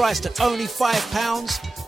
priced at only £5,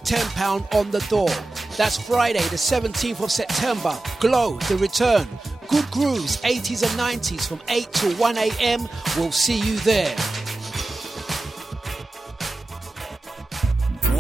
£10 on the door. That's Friday, the 17th of September. Glow, the return. Good grooves, 80s and 90s from 8 to 1 a.m. We'll see you there.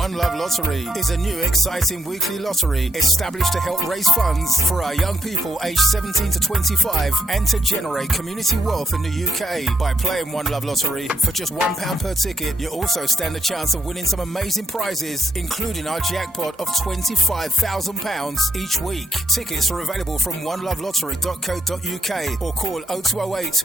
One Love Lottery is a new exciting weekly lottery established to help raise funds for our young people aged 17 to 25 and to generate community wealth in the UK. By playing One Love Lottery for just £1 per ticket, you also stand a chance of winning some amazing prizes, including our jackpot of £25,000 each week. Tickets are available from onelovelottery.co.uk or call 0208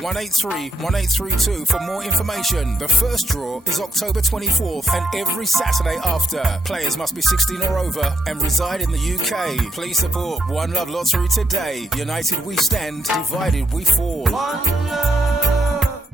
183 1832 for more information. The first draw is October 24th and every Saturday after. Players must be 16 or over and reside in the UK. Please support One Love Lottery today. United we stand, divided we fall.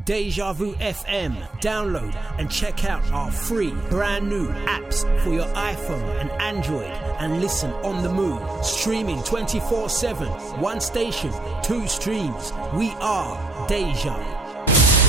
Deja Vu FM. Download and check out our free brand new apps for your iPhone and Android and listen on the move. Streaming 24 7. One station, two streams. We are Deja.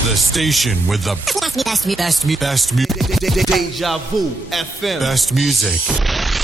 The station with the best, best, best, best, best, Deja Vu FM. best music.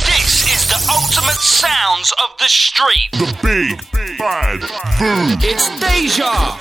This is the ultimate sounds of the street. The big bad boom. It's Deja.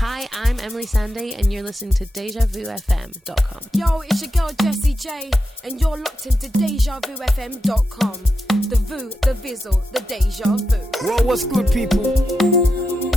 Hi, I'm Emeli Sandé, and you're listening to DejaVuFM.com. Yo, it's your girl Jessie J, and you're locked into DejaVuFM.com. The Vu, the Vizzle, the Deja Vu. Well, what's good, people?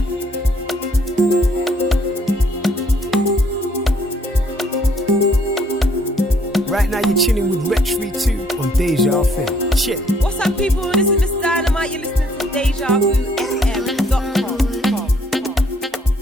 Right now, you're chilling with Rich 2 on Deja FM. Chill. What's up, people? This is Miss Dynamite. You're listening to Deja Vu FM.com.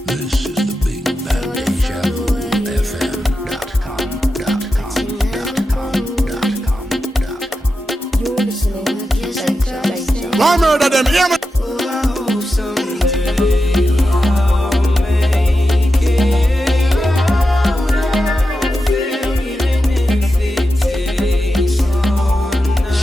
This is the big bad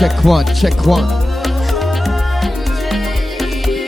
Check one, check one.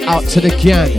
Out to the gang.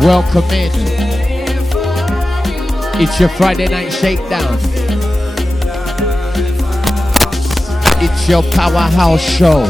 Welcome in. It's your Friday night shakedown. It's your powerhouse show.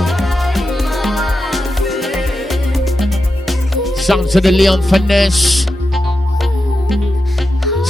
Sounds of the Leon Finesse.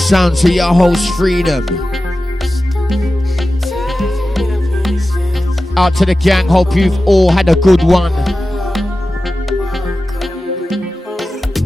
Sounds of your host 3Dom. Out to the gang, hope you've all had a good one.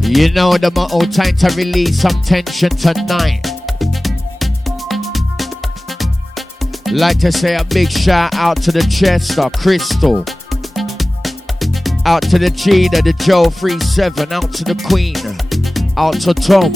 You know the motto, time to release some tension tonight. Like to say a big shout out to the Chester, Crystal. Out to the Gina, the Joe 37, out to the Queen, out to Tom,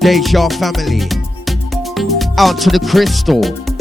Deja family, out to the Crystal.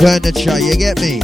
Furniture, you get me?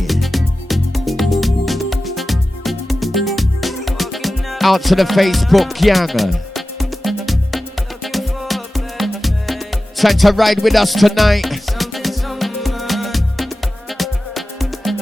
Out to the Facebook gang. Time to ride with us tonight.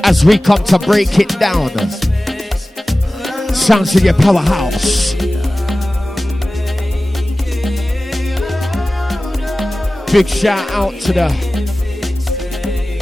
As we come to break it down. Sounds of your powerhouse. Big shout out to the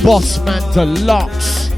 boss man deluxe.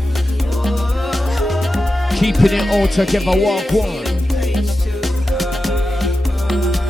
Keeping it all together, walk one.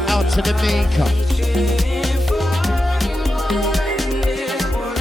Out to the maker.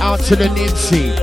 Out to the Nipsey.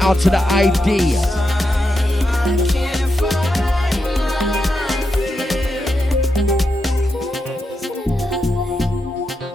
Out to the ID.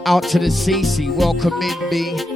Out to the CC. Welcome in, B.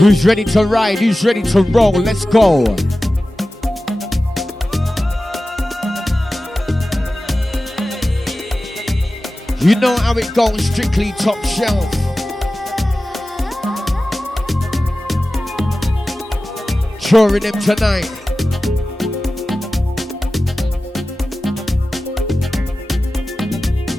Who's ready to ride? Who's ready to roll? Let's go. You know how it goes, strictly top shelf. Touring him tonight.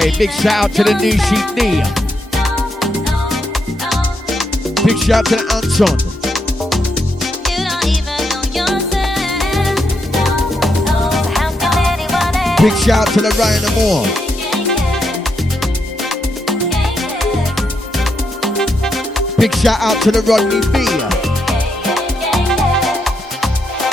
Hey, big shout out to the new sheep knee. Big shout out to the Anton. Big shout out to the Ryan Moore. Big shout out to the Rodney B.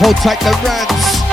Hold tight the Rams.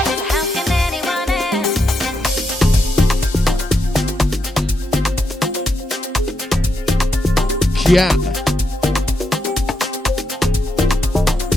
Kian.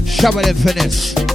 Shabba the finesse.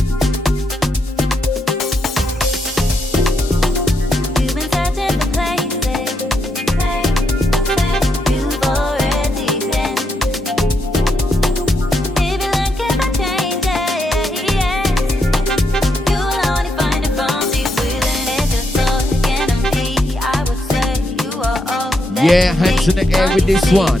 In the air with this one.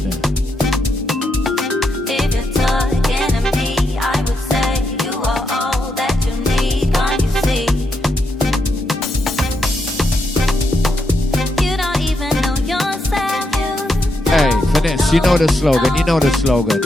You know the slogan, you know the slogan.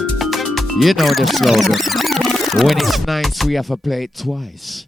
You know the slogan. When it's nice, we have to play it twice.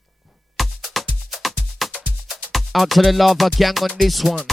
Out to the lava gang on this one.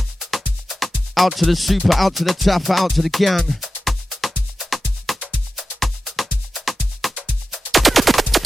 Out to the super, out to the tough, out to the gang.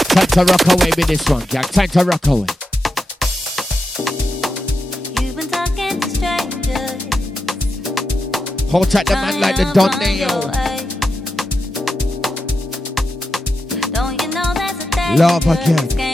Time to rock away with this one, gang. Time to rock away. Hold tight the man like the Don Nail. Love again.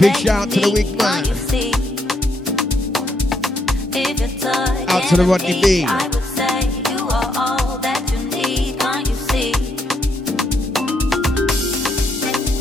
Big shout out to the weak man. Out to the Rodney B.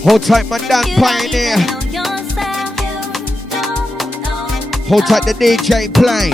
Hold tight, my Dan Pioneer. Hold tight, the DJ play.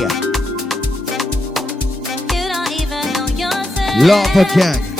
Love again.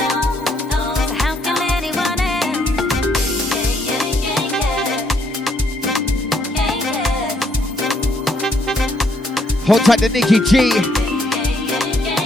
Hold tight to Nikki G.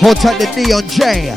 Hold tight the Neon J.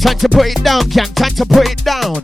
Time to put it down, gang. Time to put it down.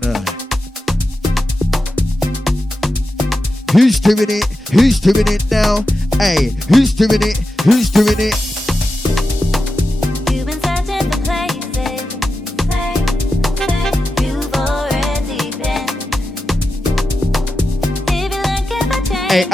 Who's doing it? Who's doing it now? Hey, who's doing it? Who's doing it?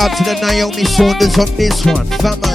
Out to the Naomi Saunders on this one. Family.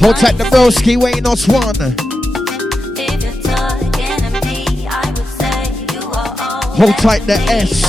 Hold tight the broski, waiting on one. Hold tight the S.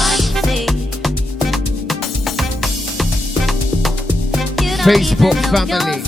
Facebook family.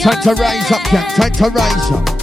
Time to rise up, gang. Time to rise up.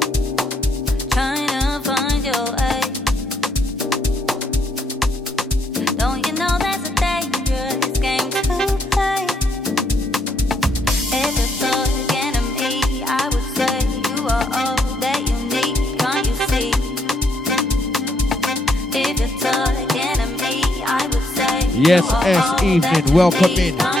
Welcome in.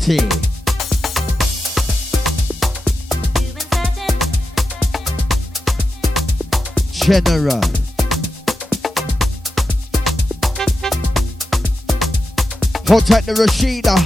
MC General. Hot at the Rashida.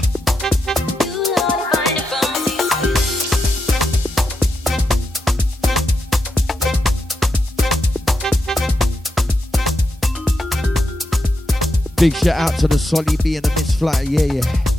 Big shout out to the Solly B and the Miss Fly, yeah, yeah.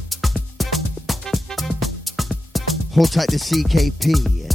Hold tight to CKP.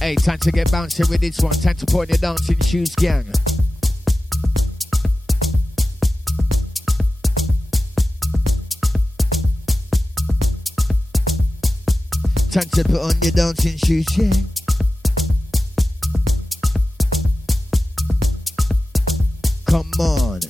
Hey, time to get bouncing with this one. Time to put on your dancing shoes, gang. Time to put on your dancing shoes, yeah. Come on,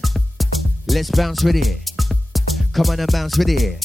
let's bounce with it. Come on and bounce with it.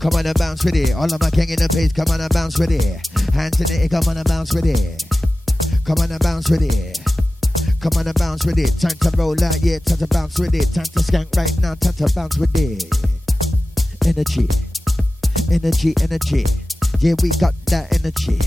Come on and bounce with it. All of my gang in the place, come on and bounce with it. Hands in the air, come on and bounce with it. Come on and bounce with it. Come on and bounce with it. Time to roll out, yeah. Time to bounce with it. Time to skank right now. Time to bounce with it. Energy, energy, energy. Yeah, we got that energy.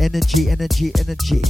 Energy, energy, energy.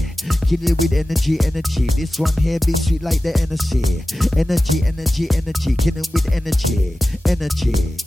Kill it with energy, energy. This one here be sweet like the energy. Energy, energy, energy. Kill it with energy. Energy.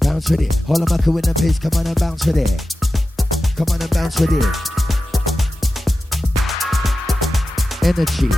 Bounce with it. All of my in the place. Come on and bounce with it. Come on and bounce with it. Energy.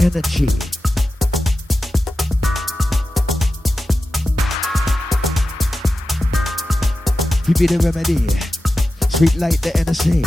Energy. You be the remedy. Sweet like the NSA.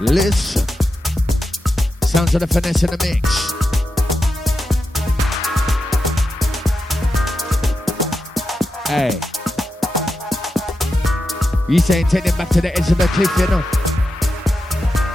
Listen. Sounds of the finesse in the mix. Hey. You saying take them back to the edge of the cliff, you know?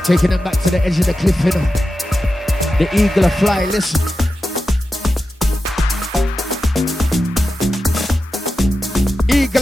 Taking them back to the edge of the cliff, you know? The eagle will fly, listen.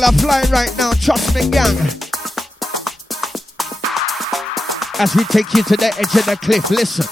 Are flying right now, trust me, gang. As we take you to the edge of the cliff, listen.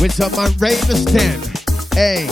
With some man ravers them, hey,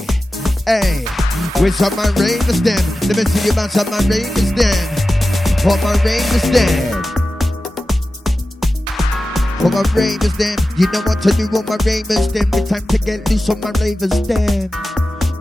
hey. With some man ravers them, let me see you bounce some man ravers them. For my ravers them. For my ravers them, you know what to do on my ravers them. It's time to get loose on my ravers them.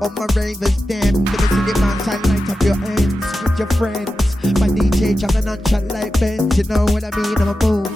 On my ravers them, let me see you bounce and light up your ends with your friends. My DJ jumping on chat like Benz, you know what I mean? I'm a move.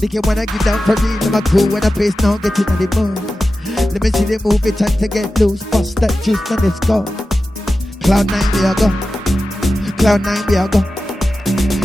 Think you wanna get down for real, I'm a cool when I pace now, get in the mood. Let me see the move, it's time to get loose. Bust that juice, now let's go. Cloud nine, we are go. Cloud nine, we are go.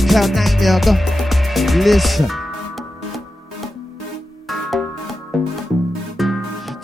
Cloud nine, we are go. Listen.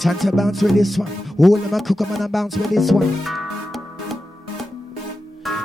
Time to bounce with this one. All of my cook, I'm gonna bounce with this one.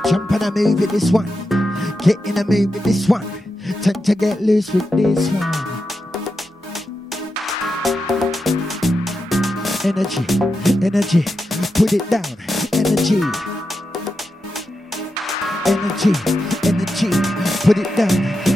Jump and I move with this one. Get in a move with this one. Time to get loose with this one. Energy, energy, put it down. Energy, energy, energy, put it down.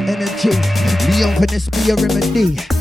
Energy, Leon Finesse be a remedy.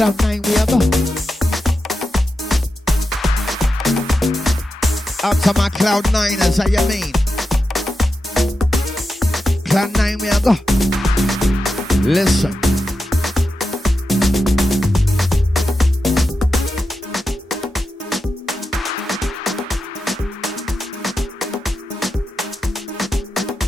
Cloud nine we are go. Uh. Up to my cloud nine, as I mean. Cloud nine we are go. Uh. Listen.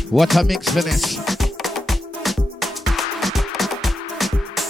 What a mix finesse.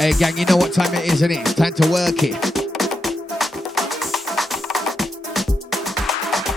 Hey, gang, you know what time it is, isn't it? It's time to work it.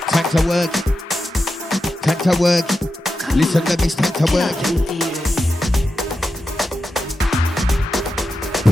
Time to work. Time to work. Listen to me, time to work.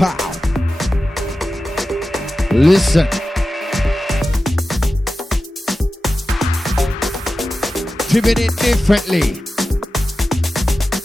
Pow. Listen. Driven it differently.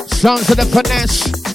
Sounds of the finesse.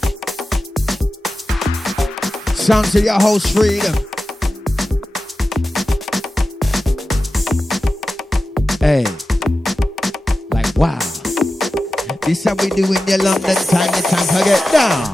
Sounds of your host 3Dom. Hey, like wow. This how we do in the London time, the time to get down.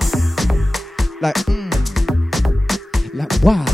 Like, mm. Like, wow.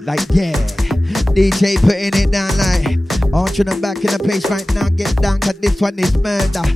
Like, yeah. DJ putting it down like, arching them back in the place right now. Get down, cause this one is murder.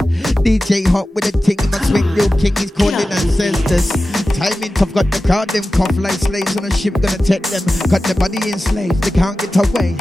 DJ hot with a ting in my swing. Real king is calling ancestors. Timing tough, got the crowd, them cough like slaves on a ship, gonna take them. Got the body in slaves, they can't get away.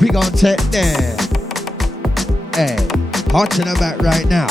We gonna take them. Hey, arching them back right now.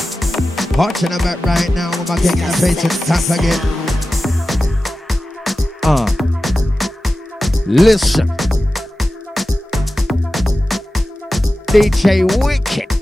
Arching them back right now. When I get in the place and tap again. Uh, listen. DJ Wicked.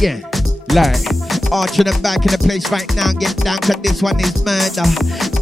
Again, like, arching them back in the place right now. Get down, cause this one is murder.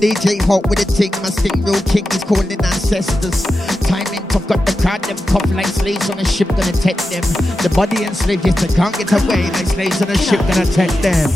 DJ Hot with a ting, my sting real king is calling ancestors. Timing tough, got the crowd, them cough like slaves on a ship, gonna take them. The body enslaved, yes, they can't get away. Like slaves on a ship, gonna take them.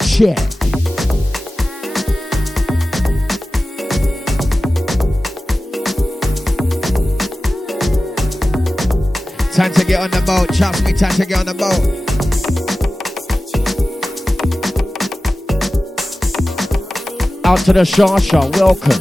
Check. Time to get on the boat, trust me, time to get on the boat. Out to the Shasha, welcome.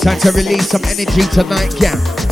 Time to release some energy tonight, yeah.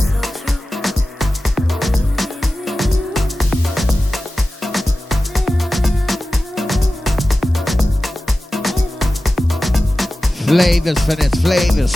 Flavors this, flavors.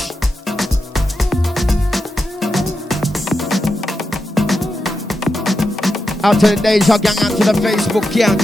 Out to the Deja gang, out to the Facebook gang.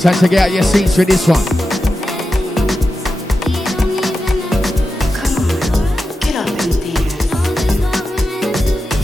Time to get out your seats for this one.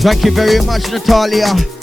Thank you very much, Natalia.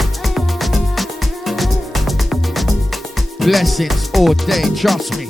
Blessings all day, trust me.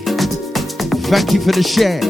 Thank you for the share.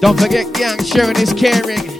Don't forget, young, sharing is caring.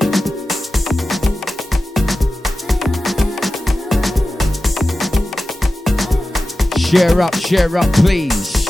Share up, share up, please.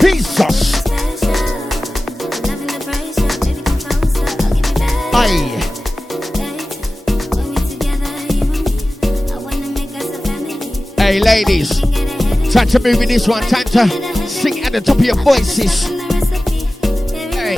Jesus. Aye. Hey, ladies. Time to move in this one. Time to sing at the top of your voices. Hey.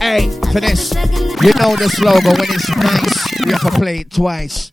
Hey, finesse. You know the slogan when it's nice, we have to play it twice.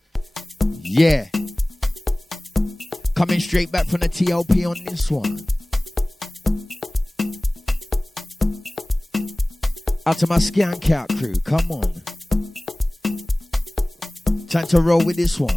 Yeah. Coming straight back from the TOP on this one. Out to my skank out crew, come on. Time to roll with this one.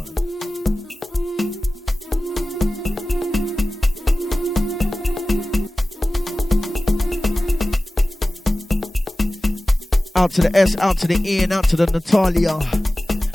Out to the S, out to the Ian, out to the Natalia,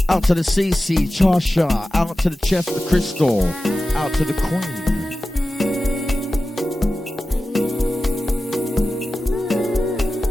out to the CC, Charsha, out to the Chester Crystal, out to the Queen.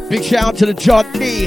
Big shout out to the John D.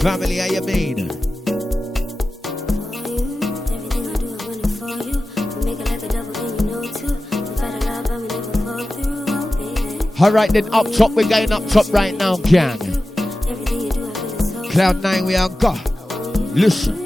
Family, how you mean? All right, then up top, we're going up top right now, gang. Cloud nine, we are go. Listen.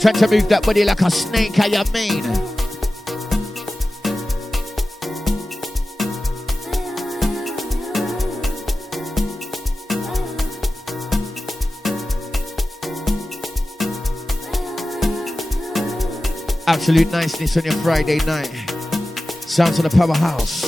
Try to move that body like a snake, how you mean? Absolute niceness on your Friday night. Sounds of the powerhouse.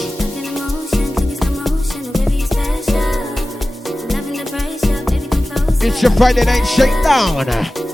It's your Friday night shakedown.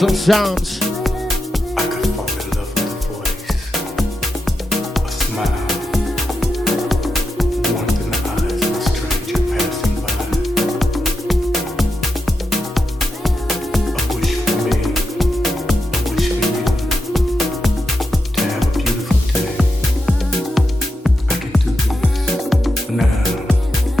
Listen sounds.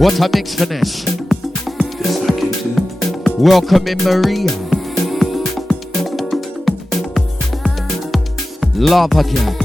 What a mix finesse. Welcome in Maria. Love again.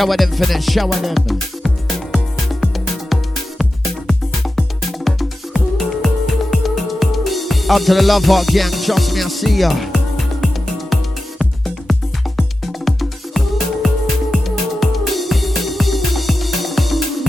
Shower them finesse, shower them. Out to the Love Heart gang, trust me, I see ya.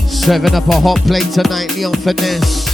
Serving up a hot plate tonight, Leon Finesse.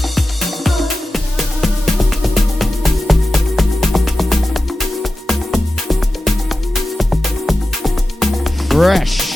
Fresh.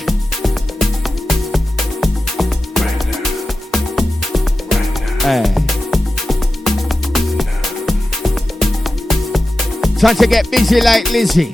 Time to get busy like Lizzie.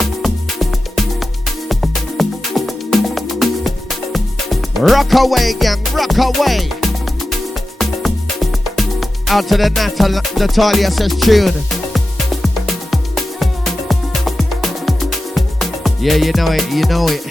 Rock away, gang, rock away. Out to the Natal- Natalia says tune. Yeah, you know it, you know it.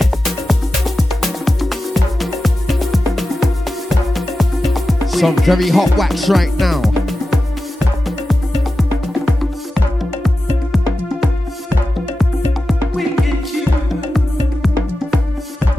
Some very hot wax right now.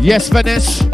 Yes, Vanessa.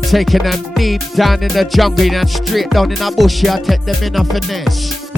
Taking them deep down in the jungle and straight down in a bush, I take them in a finesse.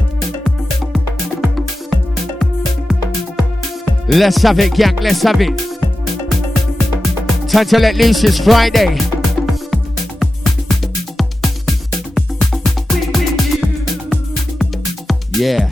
Let's have it, gang, let's have it. Time to let loose, it's Friday. Yeah.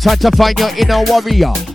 Time to find your inner warrior.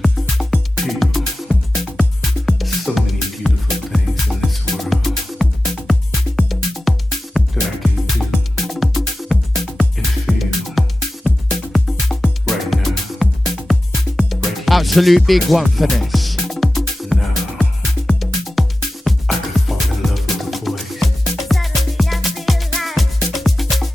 Absolute big one for voice.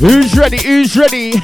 Who's ready? Who's ready?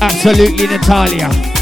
Absolutely, Natalia.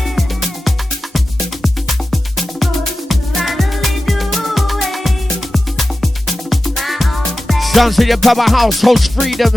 Dance in your papa house, host 3Dom.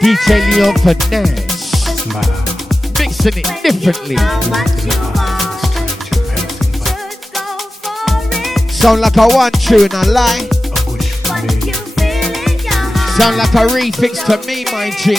DJ Leon Finesse. Mixing it differently. Sound like a one tune, a lie. Sound like a refix to me, my G.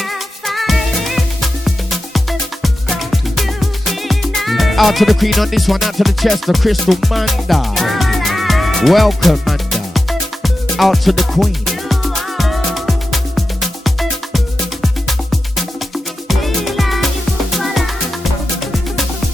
Out to the queen on this one, out to the chest, of crystal manda. Welcome, manda. Out to the queen.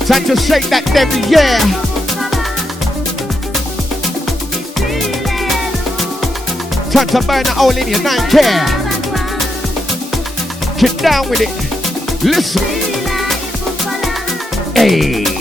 Time to shake that devil, yeah. Time to burn the hole in your nine care. Get down with it. Listen. Hey.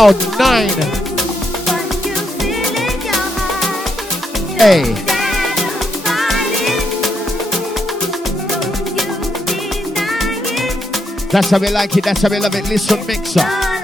Cloud nine. Hey. That's how we like it. That's how we love it. Listen, mixer.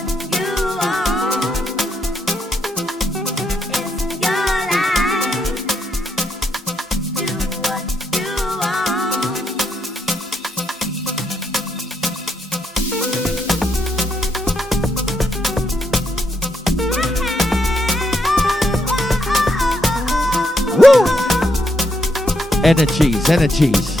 Energies.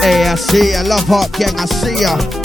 Hey, I see ya, love heart gang, I see ya.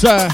Sir.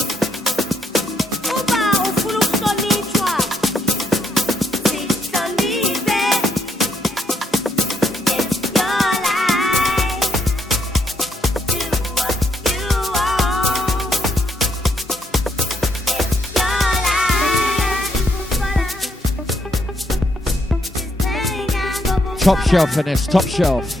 Top shelf in this, top shelf.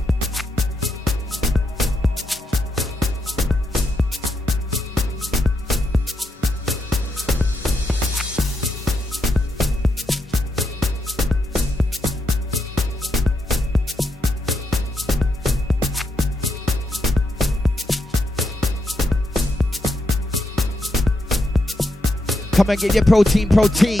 Come and get your protein, protein.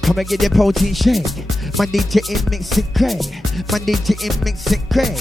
Come and get your protein shake. Monday to in mix it cray. Monday to in mix it cray.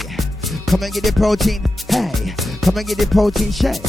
Come and get your protein, hey. Come and get your protein shake.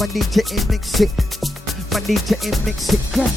Monday to in mix it. Monday to in mix it cray.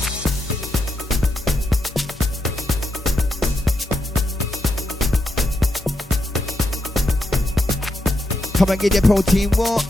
Come and get your protein walk.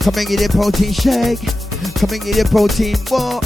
Come and get your protein shake. Come and get your protein bar.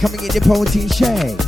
Come and get your protein shake.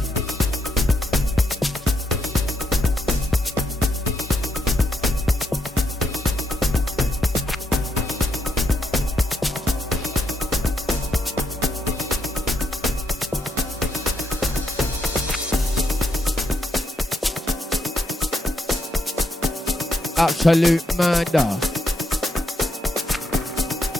Absolute murder.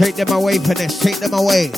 Take them away, Vanessa. Take them away.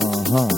Uh huh.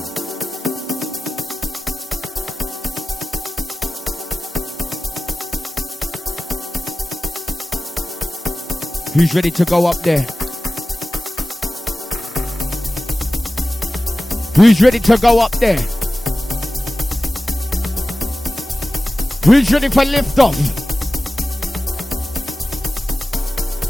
Who's ready to go up there? Who's ready to go up there? Who's ready for lift off?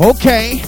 Okay.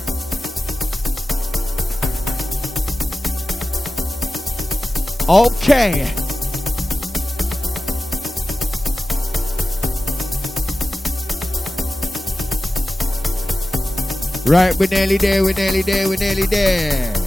Okay. Right, we're nearly there, we're nearly there, we're nearly there.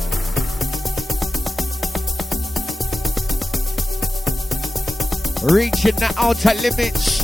Reaching the outer limits.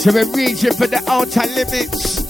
So we're reaching for the outer limits.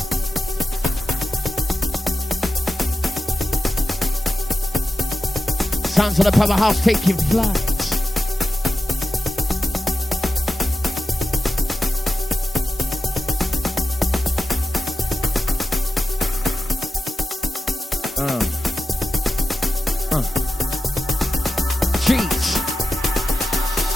Sounds of the powerhouse taking flight.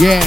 Yeah.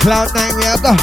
Cloud nine, we have the.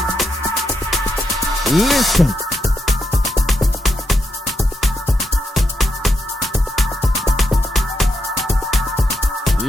Listen.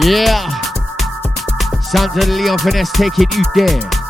Yeah. The Leon Finesse taking you there.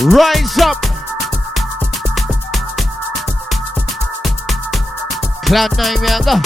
Rise up. Cloud nine, we the.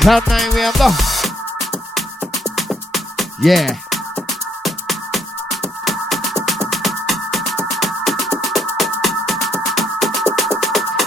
Cloud nine, we the. Yeah.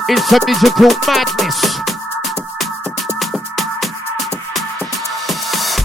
It's a musical madness.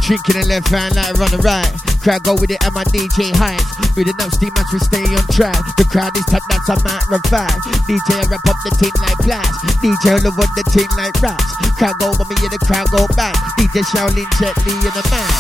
Drinking in the left hand like run the right. Crowd go with it and my DJ hype. With enough steam as we stay on track. The crowd is top, that's a matter of fact. DJ wrap up the tin like blast. DJ all over the tin like rats. Crowd go over me and the crowd go back. DJ Shaolin gently in the mat.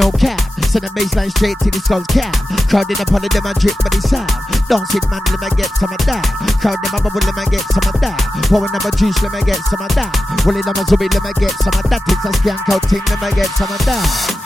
No cap, send the baseline straight to the skull's cap. Crowding upon them and drip by the sound. Dancing man, let me get some of that. Crowd them up, let me get some of that. Pouring up a juice, let me get some of that. Rolling on my zombie, let me get some of that. It's a skank out thing, let me get some of that.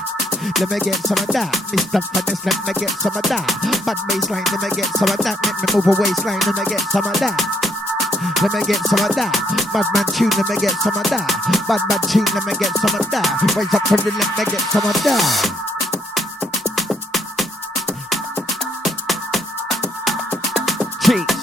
Let me get some of that. Mr. Finesse, let me get some of that. Bad baseline, let me get some of that. Make me move a waistline, let me get some of that. Let me get some of that. Bad man tune, let me get some of that. Bad man tune, let me get some of that. Rise up from the let me get some of that. Cheats.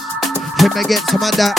Let me get some of that.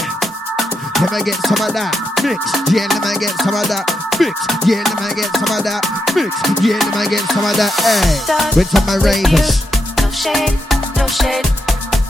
Let me get some of that. Mix. Yeah, let me get some of that. Mix. Yeah, let me get some of that. Mix. Yeah, let me get some of that. Hey. With some of my ravers. No shade, no shade.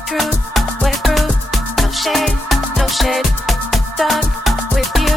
True, we're through. No shade, no shade. Done with you.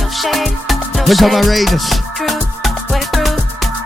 No shade, no With some of my shade. ravers. True, we're through.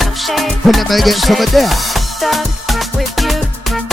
No shade. When let me no get some of shade. that. Done with you.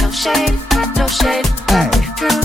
No shade, no shade. Hey. True,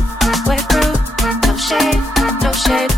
we're through. No shade, no shade.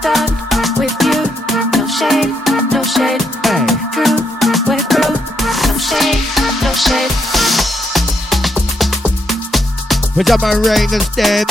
Done shade, no shade. With all my ravers them,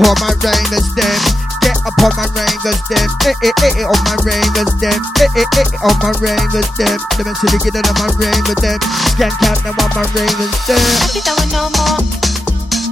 all my ravers them. Get up on my ravers them, eh eh eh eh on my ravers them, eh eh eh eh on my ravers them. Let me see the get on my ravers them. Scan count now on my ravers them. Happy that we no more.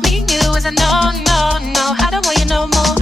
Me and you is a no, no, no. I don't want you no more.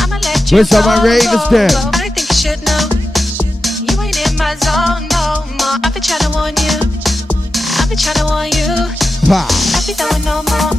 I'ma let you my go, ravers go, them. go. I think you should know. You ain't in my zone no more. I've been trying to warn you. I've been trying to warn you. Happy that we no more.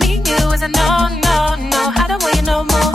Me and you is a no, no, no. I don't want you no more.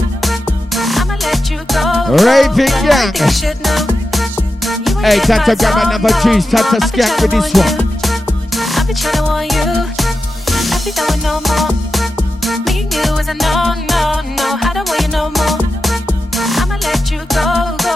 I'ma let you go. Raving I gang. you should know. You Hey, my grab another no, no. to skank with this one. I've been trying to warn you. I be going no more. Me and you is a no, no, no. I don't want you no more. I'ma let you go.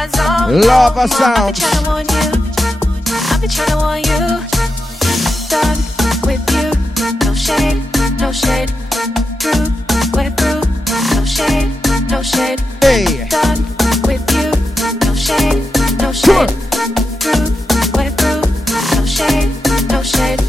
Lava more. I've been trying to warn you. I've been trying to warn you. Done with you. No shade, no shade. Through, we're through. No shade, no shade. Hey. Done with you. No shade, no shade. Through, we're through. No shade, no shade.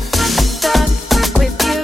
Done with you.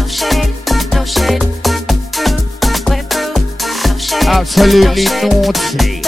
No shade, no shade. Through, we're through. No shade, Absolutely naughty.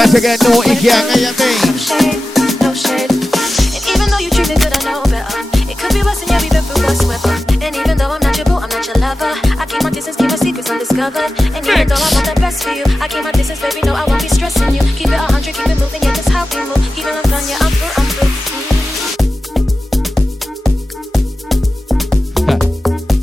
Time to get naughty, gang. You mean? No shade, no shade. And even though you treat me good, I know better. It could be worse, and yeah, we've been through worse weather. And even though I'm not your boo, I'm not your lover. I keep my distance, keep my secrets undiscovered. And even though I want the best for you, I keep my distance, baby. No, I won't be stressing you. Keep it a hundred, keep it moving, yeah, that's how we move. Even I'm done, yeah, I'm through, I'm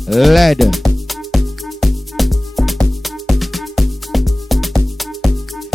through. Lead.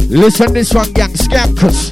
Listen this one, gang. Scampers.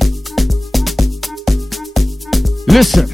Listen.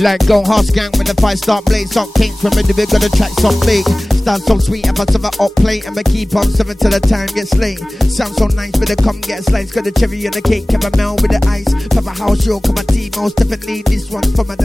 Like go hard gang when the fight start blaze Some kings from the big gonna track some big Start so sweet if I serve up plate And me keep on serving till the time gets late Sound so nice but the come get sliced Got the cherry on the cake, caramel with the ice Papa house show, come on Most definitely this one's for my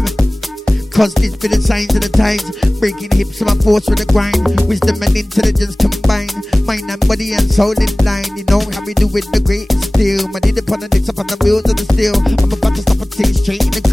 this be the signs of the times. Breaking hips, of my force with the grind. Wisdom and intelligence combined. Mind and body and soul in line. You know how we do it the greatest steel. My need upon the next upon the wheels of the steel. I'm about to stop a thing straight in the.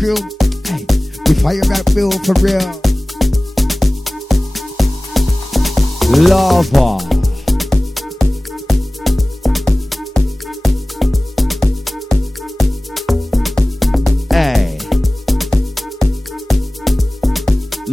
Hey, we fire at real for real. Lava.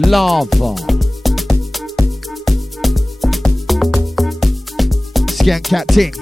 Lava. Skank cat ting.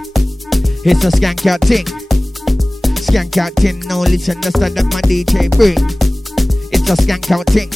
It's a skank cat ting. Skank cat ting. Now listen, to up my DJ bring. It's a skank out ting.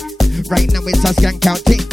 Right now it's a skank out ting.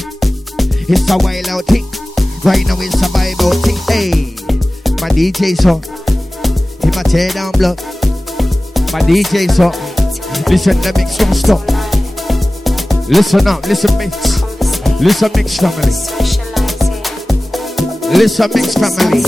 It's a wild out ting. Right now it's a out ting. Hey, my DJ song. Him a tear down block. My DJ song. Listen, the mix stop. Listen up, listen mix. Listen mix family. Listen mix family.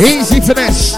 Easy finesse.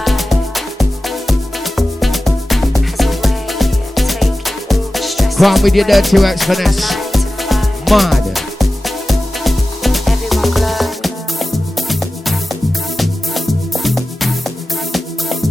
Come with your dirty works finesse. Mad.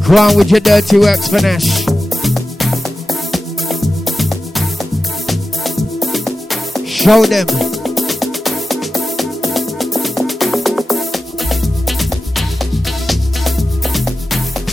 On with your dirty works finesse. Show them.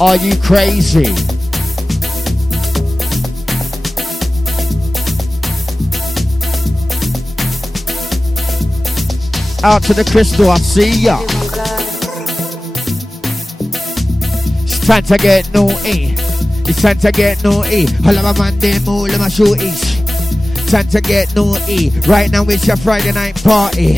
Are you crazy? Out to the crystal, I see ya. It's time to get naughty. It's time to get naughty. All of my man, them all of my shooties. Time to get naughty. Right now it's your Friday night party.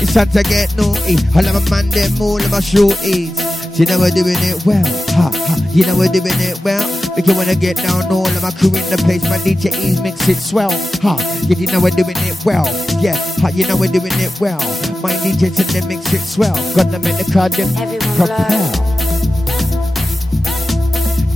It's time to get naughty. All of my man, them all of my shooties. You know we're doing it well. Ha, ha. You know we're doing it well. If you wanna get down, all of my crew in the place. My DJs mix it swell. Ha, yeah, you know we're doing it well. Yeah, ha, you know we're doing it well. My DJs in the mix it swell. Gonna make the crowd them propel.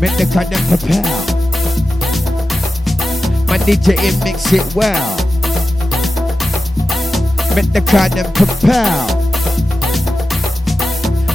Make the crowd them propel. My DJ in mix it well. Make the crowd them propel.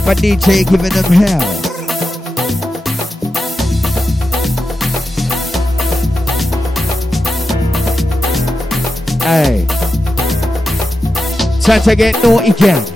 My DJ giving them hell. Hey. Time to get naughty again.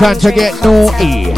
Time to get naughty.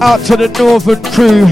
Out to the northern crew.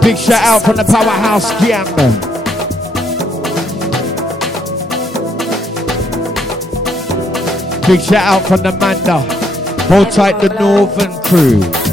Big shout out from the Powerhouse Gang. Big shout out from the Manda. Hold tight the Northern crew.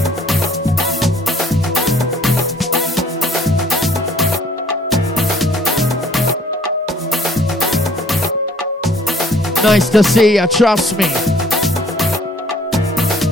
Nice to see you, trust me.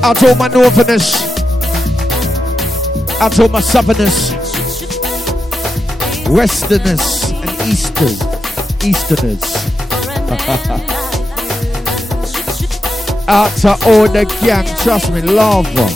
Out to all my northerners. Out to all my southerners. Westerners and Easters. Easterners. Out to all the gang, trust me, lava.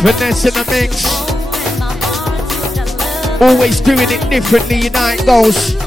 Finesse in the mix. Always doing it differently, it goes.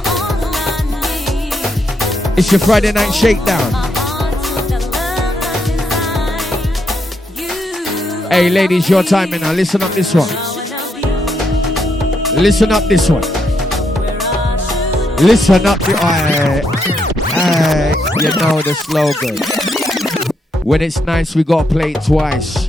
It's your Friday night shakedown. Hey, ladies, your time now. Listen up this one. Listen up this one. Listen up the. Aye, aye, you know the slogan. When it's nice, we gotta play it twice.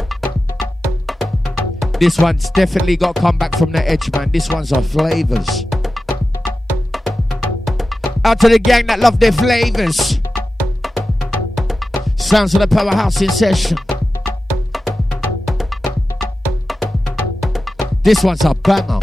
This one's definitely got come back from the edge, man. This one's our flavors. Out to the gang that love their flavors. Sounds of the powerhouse in session. This one's a banger.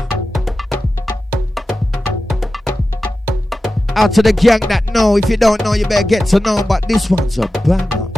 Out to the gang that know. If you don't know, you better get to know. But this one's a banger.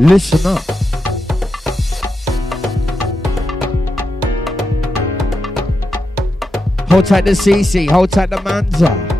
Listen up. Hold tight the CC, hold tight the Manda.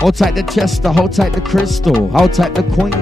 Hold tight the Chester, hold tight the Crystal, hold tight the Queenie.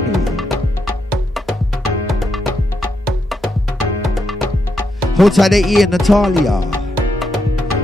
Hold tight the E and Natalia.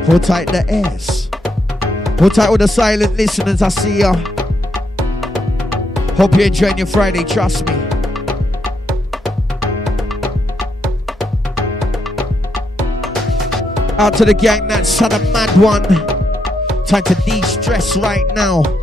Hold tight the S. Hold tight all the silent listeners, I see ya. Hope you're enjoying your Friday, trust me. Out to the gang that's had a mad one. Time to de-stress right now.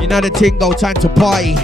You know the thing go, time to party.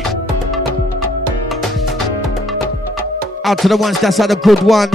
Out to the ones that's had a good one.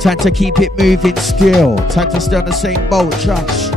Time to keep it moving still. Time to stay on the same boat, trust.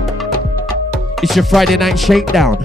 It's your Friday night shakedown.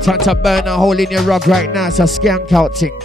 Time to burn a hole in your rug right now. It's a skank out thing.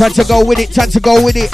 Time to go with it, time to go with it.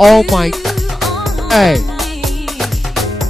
Oh my. Hey.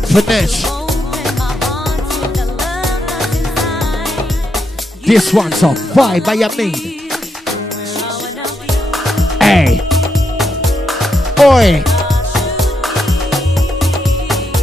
Finesse. This one's a vibe, by you mean? Hey. Oi.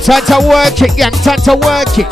Time to work it, young. Time to work it.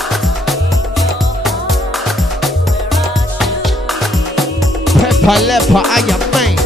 Pepper leper, I am mine.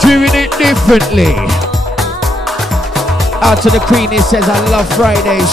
Doing it differently. Out to the queen, he says, I love Fridays.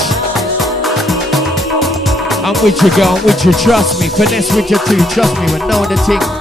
I'm with you, girl. I'm with you. Trust me. Finesse with you too. Trust me. We know the thing.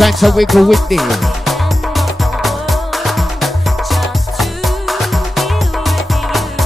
Wiggle me.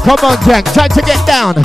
Come on, Jack. Time to get down.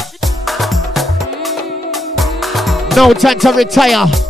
No time to retire.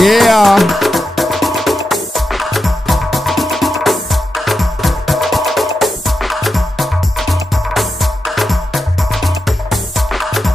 Yeah.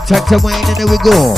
Time to wine and there we go.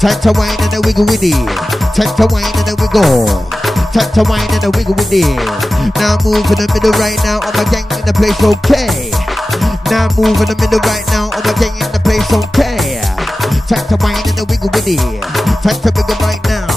Time to wine and then wiggle with it. Time to wine and then we go. Time to wine and then wiggle with it. Now move in the middle right now. All my gang in the place, okay. Now move in the middle right now. All my gang in the place, okay. Time to wine and then wiggle with it. Time to wiggle right now.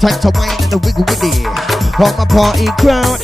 Time to wine and then wiggle with it. All my party crowd.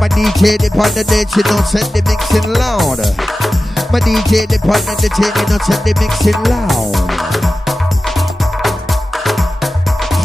My DJ dip on the ditch, you know, send the mixing loud. My DJ dip on the ditch, you know, send the mixing loud.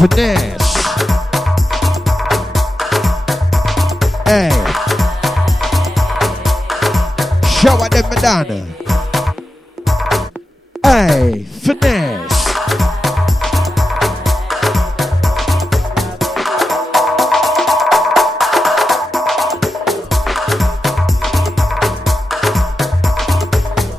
Finesse. Hey. Show them Madonna.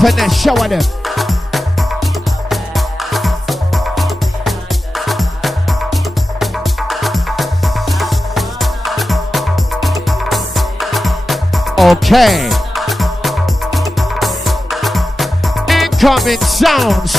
Finesse. Shower them. Okay. Incoming sounds.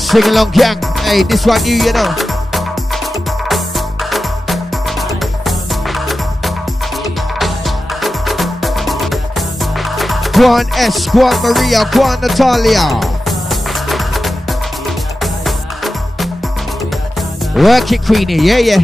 Sing along, gang. Hey, this one you, you know. Guan S, Guan Maria, Guan Natalia. Work it, Queenie. Yeah, yeah.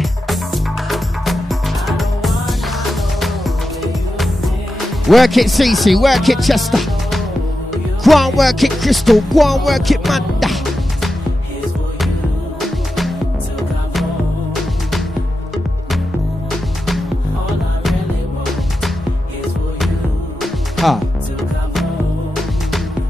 Work it, Cece. Work it, Chester. Go on, work it, Crystal. Go on, work it, Manda.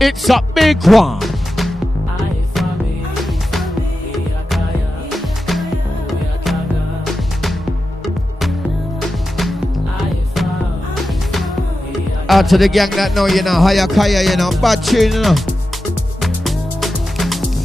It's a big one. Out to the gang that know, you know, Hayakaya, you know, bad tune, you know.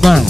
Mad.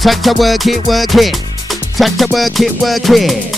Time to work it, work it. Time to work it, work it.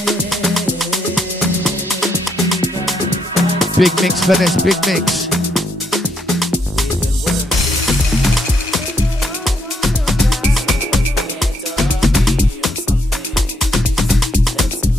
Big mix for this, big mix.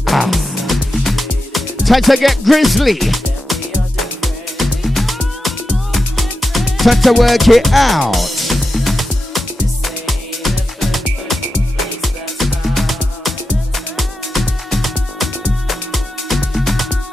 Ah. Time to get grizzly. Time to work it out.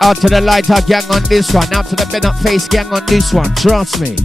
Out to the lighter gang on this one. Out to the bent up face gang on this one. Trust me.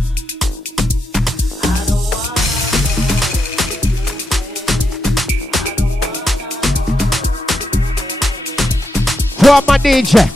Are my DJ?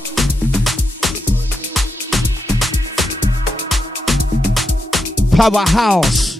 Powerhouse.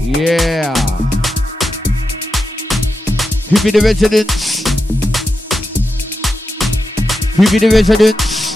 Yeah. Who be the residents? Who be the residents?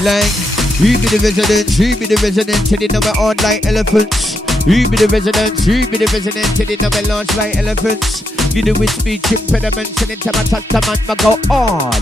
Like, who be the residents? Who be the residents? Till they know on like elephants. Who be the residents? Who be the residents? Till they know launch like elephants. You do with speech impediments and into my testament, I go on.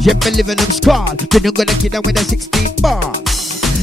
Yeah, me living them. Then I'm gonna kill them with a 16 bars.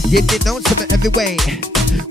Yeah, they know something every way.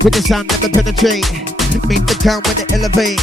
With the sound never penetrate. Make the count when they elevate.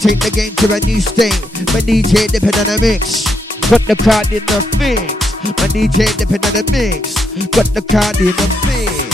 Take the game to a new state. My DJ depend on the mix. Put the card in the fix. My DJ depend on the mix. Put the card in the fix.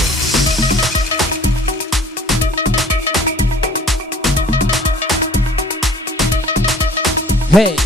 Hey.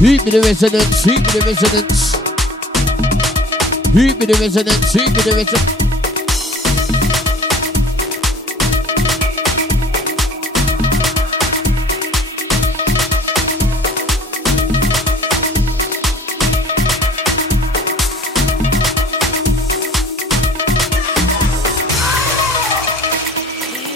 Be the? Who be the residents? Who be the residents? Who be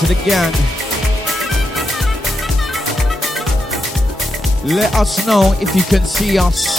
to the gang. Let us know if you can see us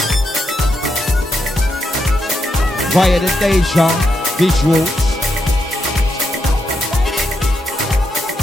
via the Deja visuals.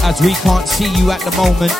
As we can't see you at the moment.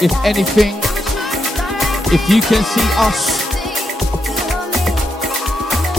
If anything, if you can see us,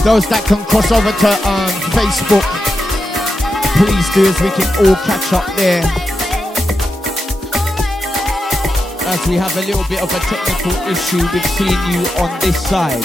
those that can cross over to um, Facebook, please do as we can all catch up there. As we have a little bit of a technical issue with seeing you on this side.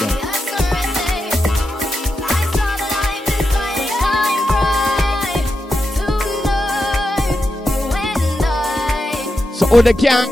So all the gang,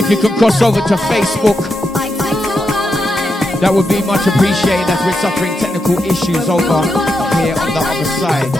if you can cross over to Facebook, that would be much appreciated as we're suffering technical issues over here on the other side.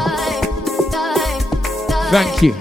Thank you.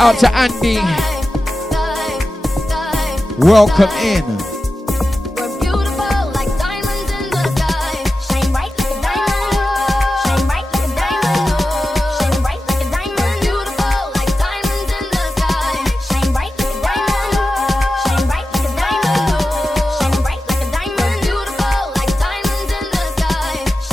Out to Andy. Welcome in.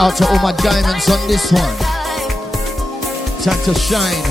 Out to all my diamonds on this one. Time to shine.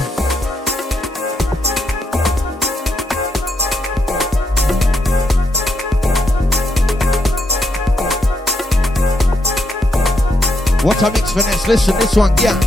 What a mix for this. Listen, this one, yeah.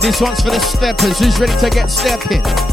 This one's for the steppers. Who's ready to get stepping?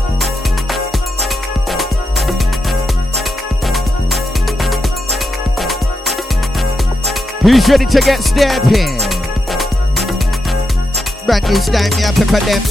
Who's ready to get stepping? Brand new style, me a pepper them.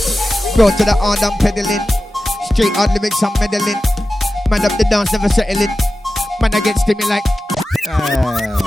Brought to the hard I'm pedaling. Straight on lyrics, I'm meddling. Man up the dance, never settling. Man I against me like. Uh,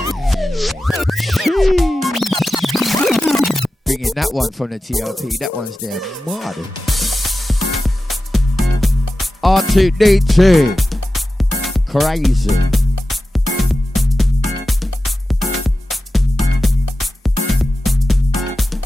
Bringing that one from the TLP. That one's there. Mad. R2D2. Crazy.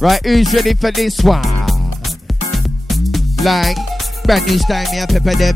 Right, who's ready for this one? Like, brand new style, me a pepper them.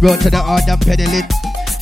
Brought to the hard, I'm pedaling.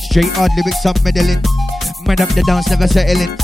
Straight hard lyrics, I'm meddling. Man up the dance, never settling.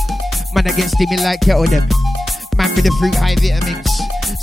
Man against me like kettle them. Man with the fruit, high vitamins.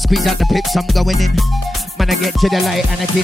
Squeeze out the pips, I'm going in. Man, I get to the light, Anakin.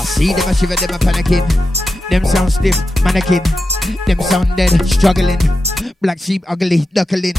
I see them, I shiver them, I panicking. Them sound stiff, mannequin. Them sound dead, struggling. Black sheep, ugly, duckling.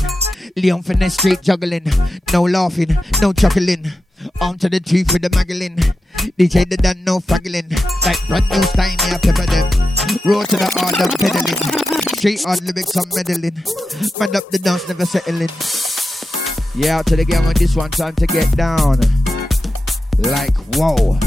Leon finesse straight juggling. No laughing, no chuckling. On to the truth with the maggling. DJ the done no fraggling. Like brand new style, me pepper them. Roll to the hard, I'm pedaling. Straight on lyrics, I'm meddling. Man up the dance, never settling. Yeah, out to the game on this one, time to get down. Like, whoa.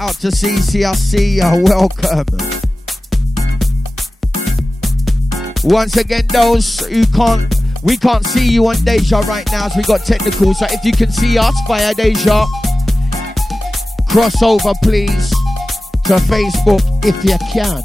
Out to CCRC, welcome. Once again, those who can't, we can't see you on Deja right now as we got technical. So if you can see us via Deja, cross over please to Facebook if you can.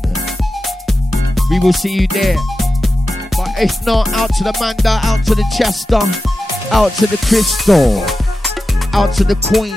We will see you there. But if not, out to the Manda, out to the Chester, out to the Crystal, out to the Queen,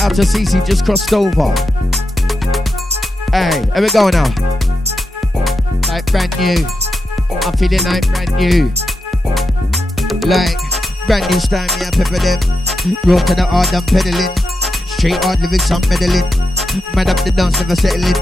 out to Cece just crossed over. Hey, here we go now. Like brand new. I'm feeling like brand new. Like brand new style, me a pepper them. Roll to the hard, I'm pedaling. Straight hard lyrics, I'm meddling. Man up the dance, never settling.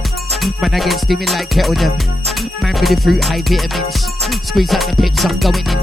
Man, I get steamy like kettle them. Man with the fruit, high vitamins. Squeeze out the pips, I'm going in.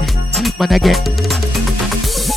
Man, I get.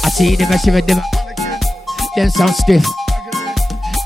I see them, I shiver them. Them sound stiff.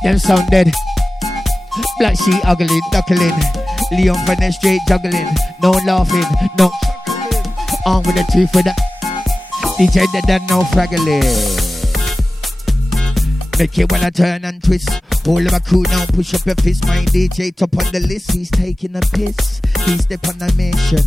Them sound dead. Black sheep ugly, duckling. Leon finesse straight juggling. No laughing, no. On with the truth for the DJ that done no fraggling. Make it when I turn and twist. All of my crew now push up your fist. My DJ top on the list. He's taking a piss. He's step on a mission.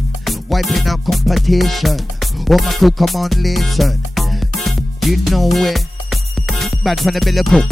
Wiping out competition. All my crew, come on, listen. You know where? Bad for the umbilical.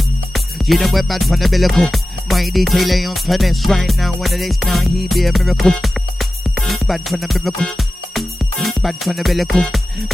You know we're bad for the umbilical. My DJ Leon finesse right now. One of these now he be a miracle. Bad for the miracle. Bad for the umbilical.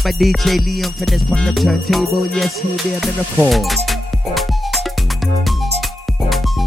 My DJ Leon finesse on the turntable. Yes, he be a miracle.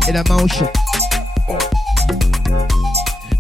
In a motion.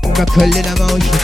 Miracle in a motion.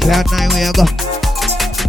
Cloud nine we go.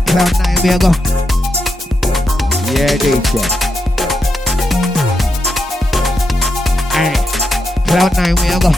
Cloud nine we go. Yeah, DJ. Hey, Cloud nine we go.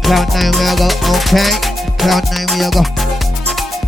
Cloud nine we go. Okay. Cloud nine we go.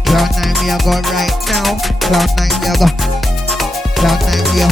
Cloud nine we go right now. Cloud nine we go. Cloud nine we a.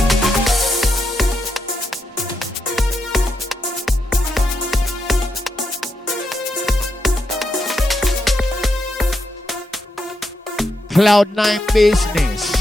Cloud nine business.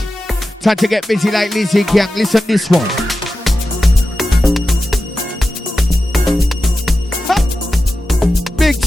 Time to get busy like Lizzie Gang. Listen this one.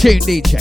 Tune DJ.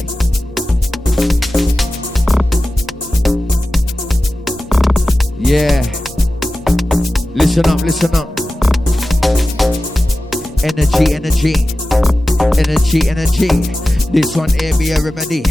Yeah. Listen up, listen up. Energy, energy. Energy, energy. This one here be a remedy.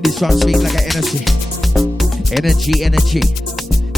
This one sweet like an energy. Energy, energy.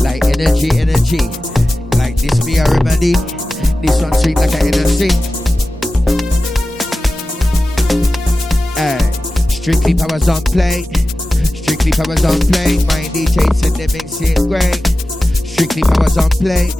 Like energy, energy. Like this be a remedy. This one sweet like an energy. Strictly powers on play. Strictly powers on play. My DJ said they mix it great. Strictly powers on play.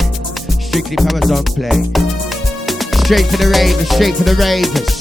Strictly powers on play. Straight for the ravers, straight for the ravers.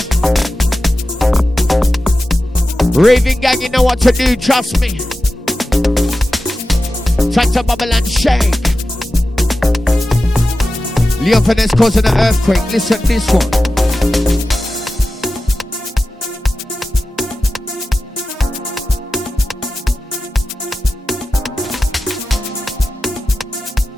Raving gang, you know what to do, trust me. Time to bubble and shake. Leon Finesse causing an earthquake. Listen this. One,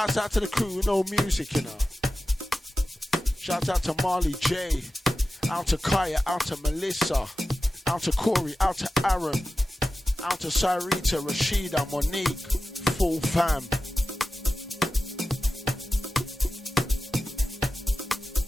Shouts out to the crew no music, you know. Shouts out to Marley J. Out to Kaya, out to Melissa. Out to Corey, out to Aaron. Out to Sarita, Rashida, Monique. Full fam.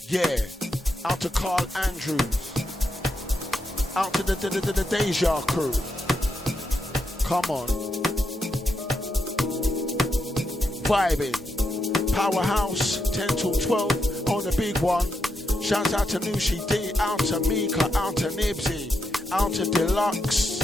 Yeah. Out to Carl Andrews. Out to the, the, the, the Deja crew. Come on. Vibing. Powerhouse, 10 till 12 on the big one. Shouts out to Nushi D, out to Mika, out to Nibsy, out to Deluxe.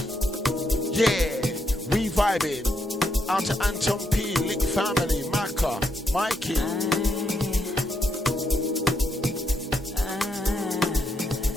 Yeah, we vibing. Out to Anton P, Lick Family, Maka, Mikey.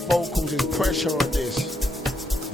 Vocals is pressure on this.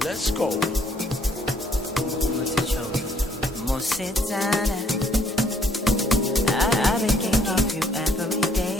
Let's go. Mositana. I, I've thinking of you every day.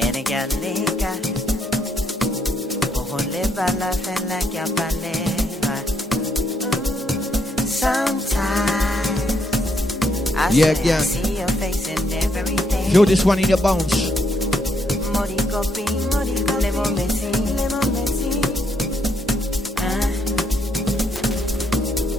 And I got liquor. Ohole la fela kya paleva. Sometimes I Yeah, yeah. See your face in everything. Feel this one in your bones. Moricopi, le bomesi, le bomesi. Ah,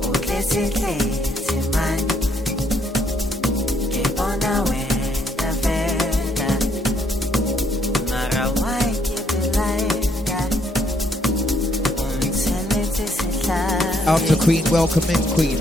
uklesi Out to Queen, welcome in, Queen.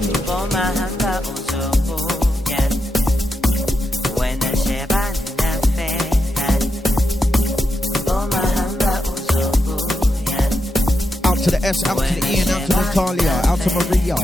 Out to the S, out to the and out to Natalia, out to Maria.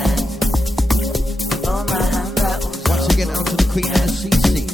Once again out to the Queen and the CC.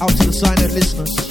Out to the silent listeners.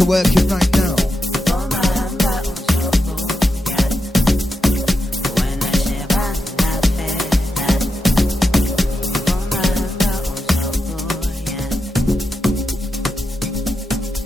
To work it right now.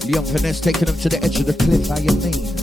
Leon Finesse taking them to the edge of the cliff. How you mean?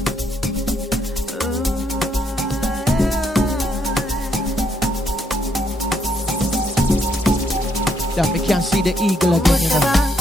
That me can't see the eagle again, you know.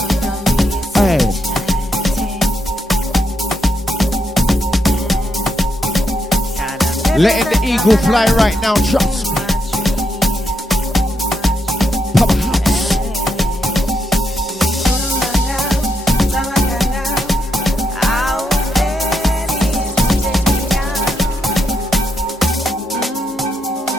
Letting the eagle fly right now,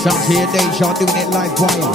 Sounds here, Deja doing it live wire.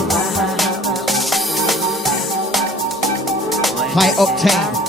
High octane.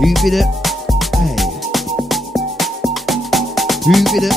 Who be the Who be the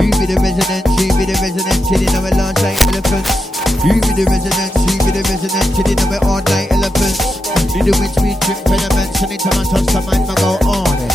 Who be the resident? Who be the resident? Chilling on a large like elephants. Who be the resident? Who be the resident? Chilling on a hard like elephants. The wind sweet drink pediments. Anytime I touch the mic, I go on. It.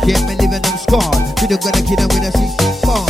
Can't me living them scarred. We don't gonna kill with a 16 bar.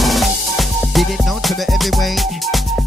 Did it known to be heavyweight.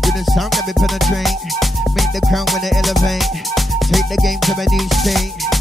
With the sound that we penetrate. Make the crown when they elevate. Take the game to my new state.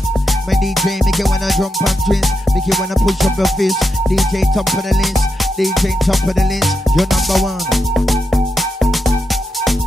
My DJ make you wanna jump and twist. Make you wanna push up your fist. DJ top of the list. DJ top of the list. You're number one.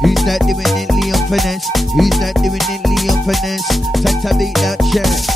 Who's that doing it, Leon Finesse? Who's that doing it, Leon Finesse? Time to beat that chest.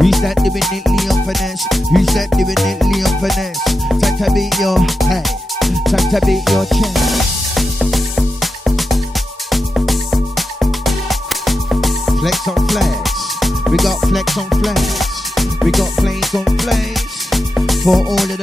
Who's that doing it, Leon Finesse? Who's that doing it, Leon Finesse? Time to beat your head. Time to beat your chest. On flex. We got flames on flames. For all the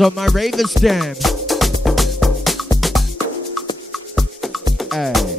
Where's all my ravers then? Hey.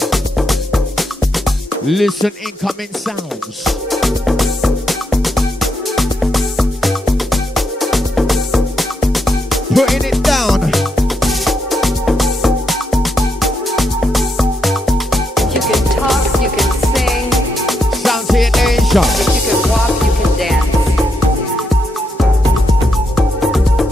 Listen, incoming sounds.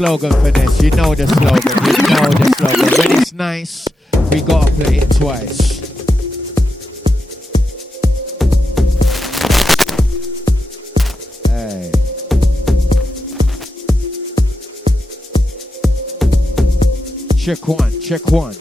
Slogan for this. You know the slogan. You know the slogan. When it's nice, we gotta play it twice. Hey. Check one, check one.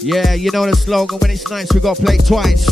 Yeah, you know the slogan. When it's nice, we gotta play it twice.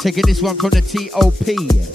Taking this one from the TOP.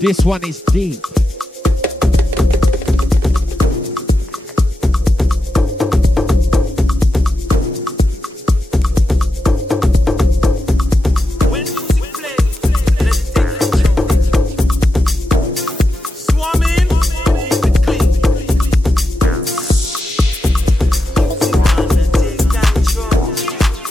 This one is deep.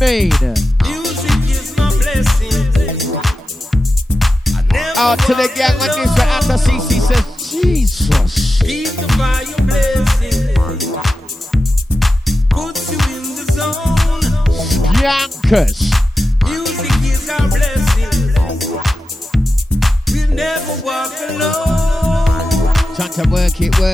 How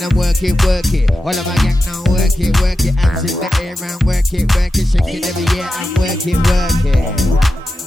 On and work it, work it. All of my gang now work it, work it. Hands in the air and work it, work it. Shake it every year and work it, work it.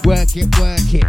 Work it, work it.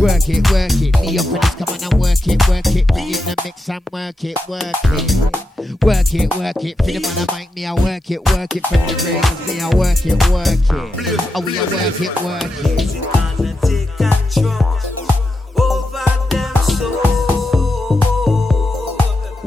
Work it, work it. Me up and come on and work it, work it. Bring in the mix and work it, work it. Work it, work it. For the man I make me, I work it, work it. For the brains, me, I work it, work it. Oh, we a work it, work it.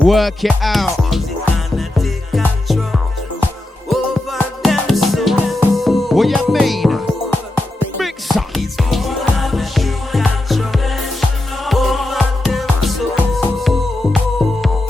Work it out. What you mean? Mixer.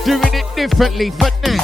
Doing it differently for Nash.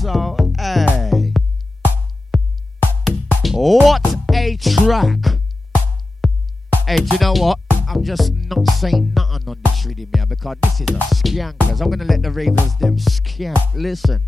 So? Hey. What a track! Hey, do you know what? I'm just not saying nothing on this rhythm here because this is a scankers. I'm gonna let the ravens them skank. Listen.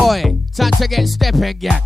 Oi, time to get stepping, gang.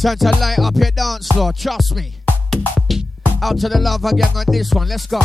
Time to light up your dance floor, trust me. Out to the lava gang on this one, let's go.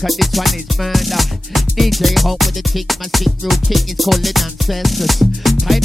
Cause this one is murder. DJ Hope with the tick, my sick real king is calling ancestors.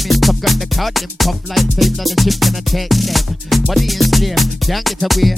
Is tough, got the card, them cuff like on the ship, gonna take them. Body is slim, can't get away.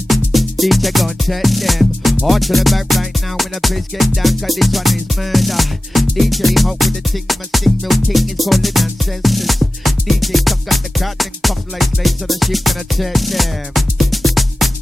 DJ gon' check them. Arch in the back right now when the place get down, cause this one is murder. DJ Hope with the tick, my sick real king is calling ancestors. DJ tough, got the card, them cuff like slaves on the ship, gonna check them.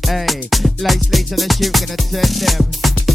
Hey, like the ship, gonna check them.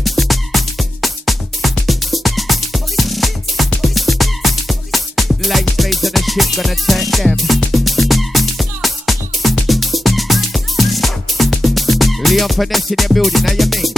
Like slaves on the ship, gonna check them. Leon Finesse in your building, how you mean?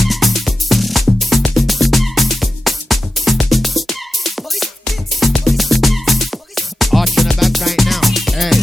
Arch on the back right now, hey.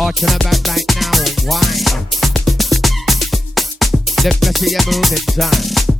Arch on the back right now, wine. Let me see you moving time.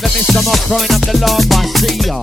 To the Mr. Moss throwing up the love, I see ya.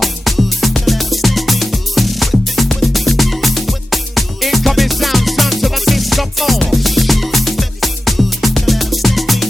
Incoming sound, sound to the Mr. Moss.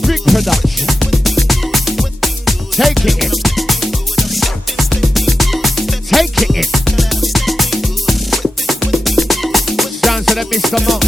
Big production. Take it in. Take it. Sound to the Mr. Moss.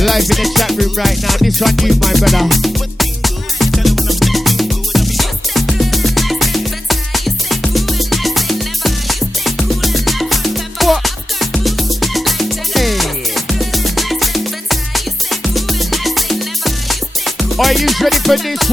Live in the chat room right now. This one you, my brother.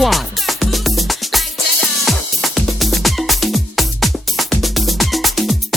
One?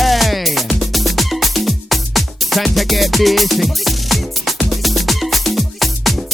Hey. Time to get busy.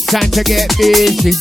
Time to get busy.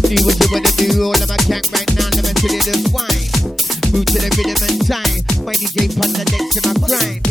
Do what you wanna do, all of my can't right now, never till it is wine. Move to the rhythm and time. My DJ put the next to my grind.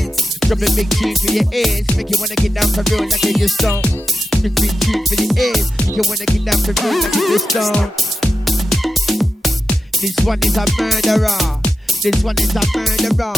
Dropping big tune for your ears, make you wanna get down for real like you just don't. Big tune for the ears, you wanna get down for like you just don't. This one is a murderer. This one is a murderer.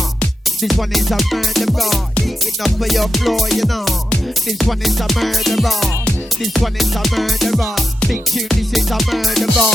This one is a murderer. Eating up for your floor, you know. This one is a murderer. This one is a murderer. Big tune, this is a murderer.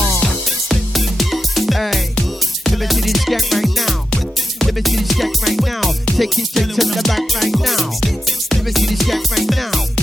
Hey, let me see this gang right now. Let me see this gang right now. Take it straight to the back right now. Let me see this gang right now.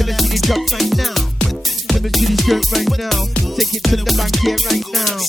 Let me see this drop right now. Let me see this drop right now. now. Take it to the bank here right now.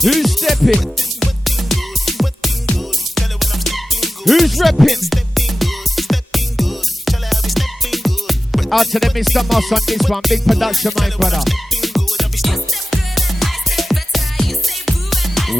Who's stepping? Who's repping? Out to the Mr. Moss on this one, big production, my brother.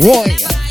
Warrior.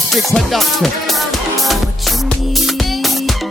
Big production.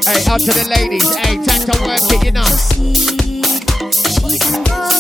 Hey, out to the ladies. Hey, time to work it, you know.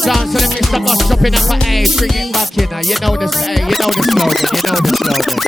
Dance to the Mr. Moss dropping up for a bring it back, you know. You know the hey, you know the slogan, you know the slogan.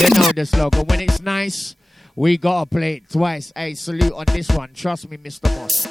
You know the slogan. When it's nice, we gotta play it twice. Hey, salute on this one. Trust me, Mr. Moss.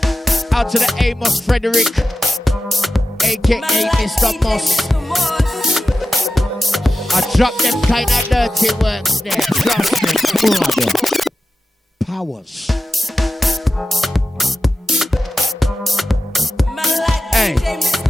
Out to the Amos Frederick, aka Mr. Moss. I drop them kind of dirty words there. Trust me, mother. Powers. Hey,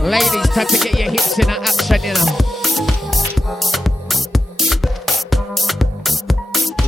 ladies, time to get your hips in action, you know.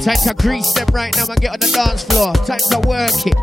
Time to grease them right now and get on the dance floor. Time to work it.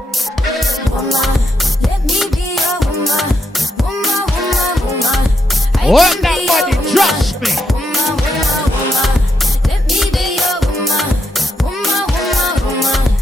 Work that body, trust me.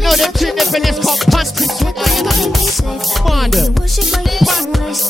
know them three different called panty swinger, you know. Pan-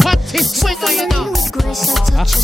Panty swinger, you know.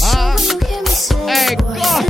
Ah. Hey, God.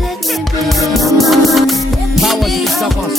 Powers, Mr. Moss,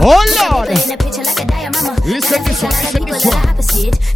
Oh, Lord. Listen this one, listen this one.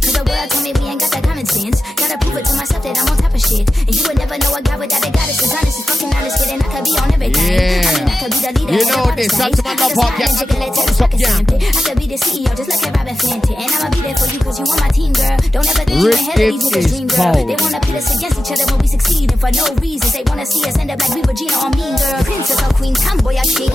Cause the world told me we ain't got that common sense. Gotta prove it to myself that I'm on top of shit. And you would never know a guy without a goddess. Is honest, is fucking honest, kidding. I could be on everything. I mean, I could be the leader. You know this, that's my love I part, just yeah, smile and jiggle it till what's it's up, like a yeah. stamp. I could be the CEO, just like a Robyn Fenty. And I'ma be there for you cause you on my team, girl. Don't ever think you ahead of these niggas dream, girl. cold. They wanna pit us against each other when we succeed. And for no reasons, they wanna see us end up like we Regina or Mean Girl. Princess or Queen, tomboy or king.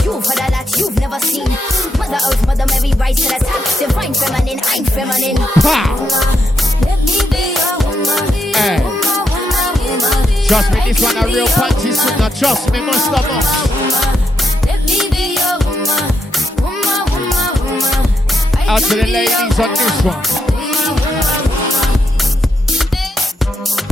You've heard a lot you've never seen. Mother Earth, Mother Mary, rise to the top. Divine feminine, I'm feminine. Let me be. Hey. Trust me, this one a real punchy swinger. Trust me, Mr. Moss. Let me be your woman. Woman, woman, woman. I Out to the ladies on this one.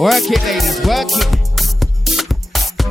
Work it, ladies, work it.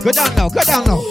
Go down now, go down now.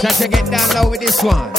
Time to get down low with this one.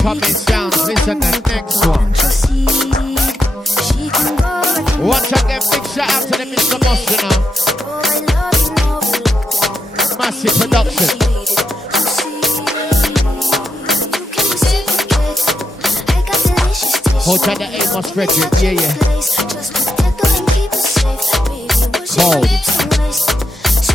Incoming sounds, listen to the next one. She can go Once again, big shout out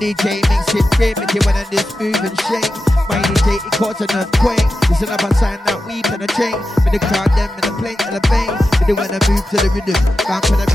DJ makes it great. Make when I just move and shake. My DJ it causes an earthquake. Listen up and sign that we penetrate. With the crowd them and the plane and the bang. Make it when I move to the rhythm. Bounce on the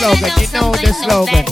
slogan, you know the slogan.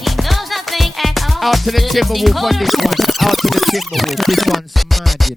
Out to the Timberwolf on this one. Out to the Timberwolf. This one's mad, you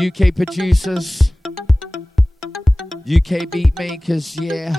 know. UK producers, UK beat makers, yeah.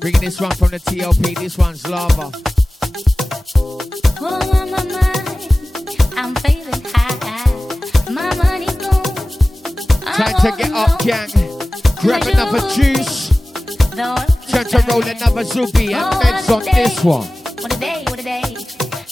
Bringing this one from the TLP. This one's lava. Oh, my mind. I'm feeling high. Time to get up, gang. Grab another juice. Time to roll another Zubi and meds on this one. What a day, what a day.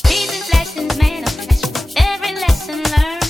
Jesus lessons manifest. Every lesson learned.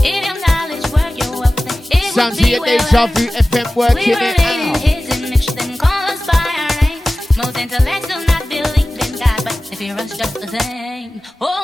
If your knowledge were your weapon, it Sounds would be here, well Deja earned. Vu FM working we it out. His image, then call us by our name. Most intellects do not believe in God, but they fear us just the same. Oh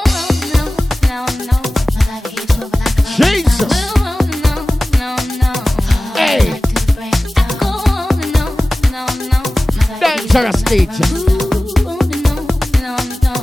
DJ.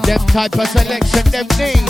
Them type of selection them need.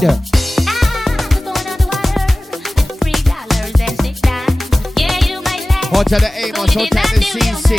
Hold tight the Amos, hold tight the CC.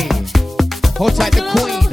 Hold tight the Queen.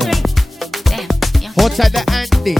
Hold tight the Andy.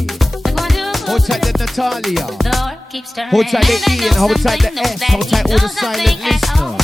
Hold tight the Natalia. Hold tight the Ian, hold tight the S, hold tight all the silent listeners.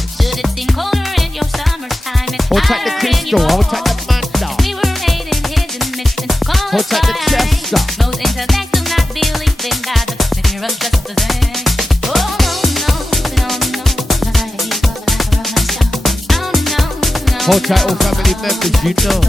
Hold tight the Crystal, hold tight the Manda. Hold tight the Chester. Most uh. intellects do not believe in God, but they fear us just the same. Oh no, no, no, no. Hold oh, tight all family members, you know.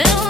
Oh,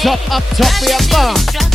top, up top, we are bomb.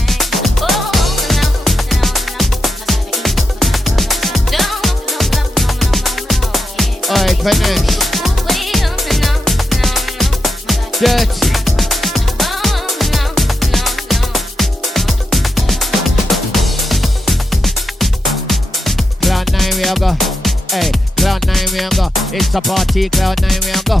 Party, cloud nine we go.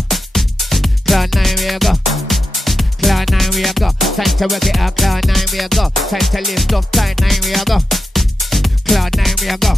Cloud nine we go. Cloud nine we go. Time to work it out, cloud nine we go. Time to lift off, cloud nine we go. Cloud nine we go.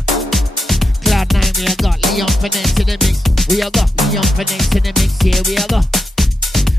Cloud nine we go. Leon Finesse in the mix. We go. Leon Finesse in the mix. Here we go.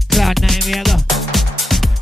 Cloud nine we go.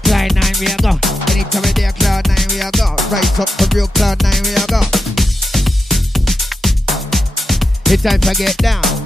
Cloud nine we go. Anytime we there, cloud nine we go. Rise up for real, cloud nine we go. It's time to get down.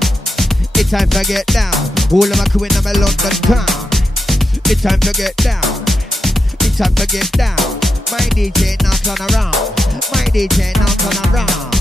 It's time to get down. All of my crew in my London town. It's time to get down. It's time to get down. My DJ now turn around. My DJ now turn around.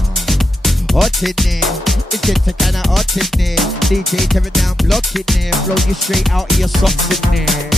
Hot in there. It's just a kind of hot in there. DJ tear it down, block in there. Blow you straight out of your socks in there.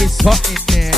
It's hot in there.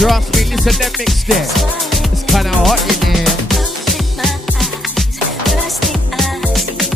Trust me, listen to mix there. It's kind of hot in there.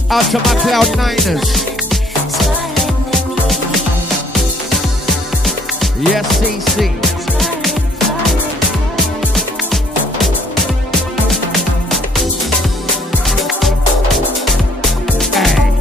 Out to my cloud niners. Yes, CC. Hey.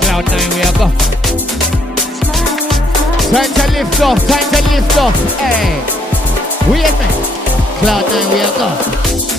Cloud nine, we are go. Time to lift off, time to lift off. Hey. A minute. Cloud nine, we are go.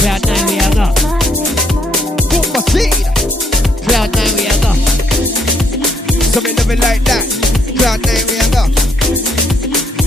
Cloud nine, we are go. Put my seed. Cloud nine, we are go. So me love it like that. Cloud nine, we are go.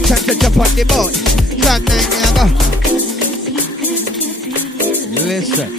Time to jump on the boat. Cloud nine, we are go. Listen.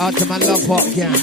Out to my love hot gang.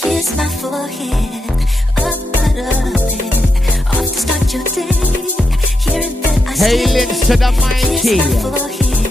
Kiss my forehead, up but up it. Off to start your day. Here and then I Hailing to the Mikey. Kiss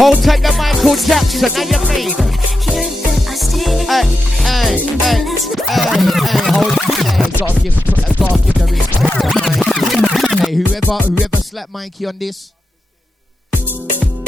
Hold tight the Michael Jackson, how you mean? Here and then I stay. Hey, hey, hey, hey, hey, hold hey, gotta give, gotta give the respect Mikey. Hey, whoever, whoever slapped Mikey on this,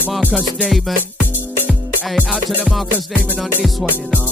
Marcus Damon. Hey, out to the Marcus Damon on this one, you know.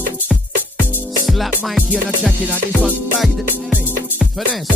Slap Mikey on the jacket on this one. Bag the, hey, finesse.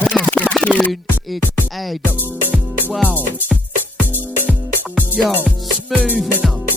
Finesse the tune. It, hey, the, wow. Yo, smooth enough.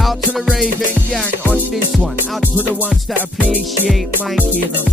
Out to the Raven gang on this one. Out to the ones that appreciate Mikey, know.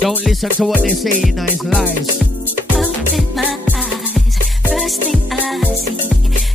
Don't listen to what they say, you know, it's lies. Open my eyes. First thing I see,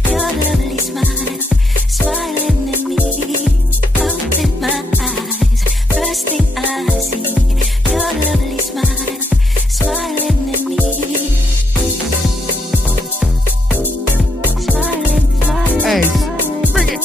your lovely smile, smiling at me. Open my eyes. First thing I see, your lovely smile, smiling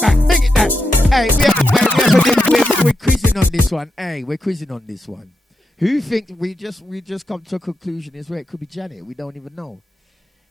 it. Hey, we are, hey, we are, we're, we're quizzing on this one. Hey, we're quizzing on this one. Who thinks we just we just come to a conclusion is where it could be Janet? We don't even know.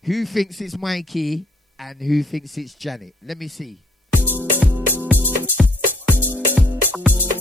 Who thinks it's Mikey and who thinks it's Janet? Let me see.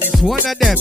It's one of them.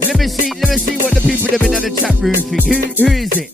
Let me see. Let me see what the people that have been in the chat room think. Who who is it?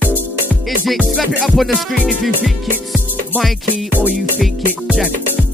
Is it? Slap it up on the screen if you think it's Mikey or you think it's Janet.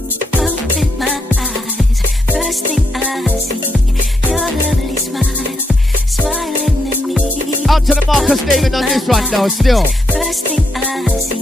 Out to the Marcus David on this right now, Still. First thing I see,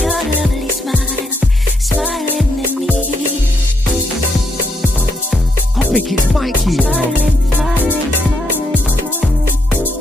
your lovely smile, smiling at me. I think it's Mikey. You know.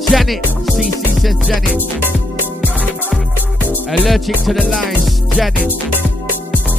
Janet. CC says Janet. Allergic to the lines, Janet.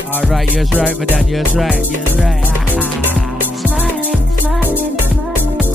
All right, you're right, madam. You're right. You're right.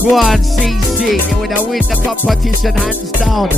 Go on, CC. You wanna win the competition hands down.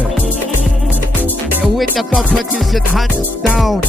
You win the competition hands down.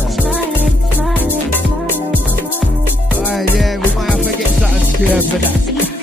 Alright, yeah, we might have to get something square for that.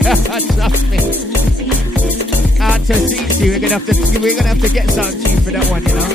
Trust me. Out to CC, we're gonna have to we're gonna have to get something cheap for that one, you know.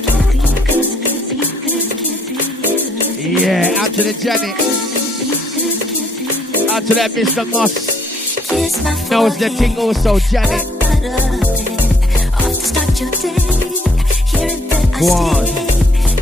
Yeah, out to the Janet. Out to that Mr. Moss. Knows the thing also, Janet. Off to start your day. Here and then I Go on.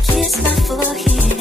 Kiss my forehead,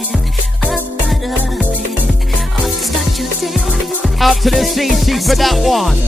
up but up it. Off to start your day. Out to the CC for that one.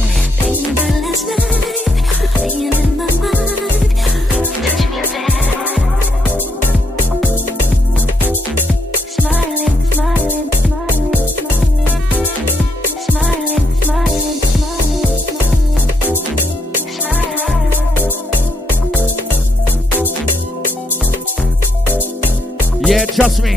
Trust me.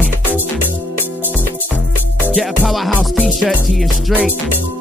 Get a powerhouse t-shirt to you straight.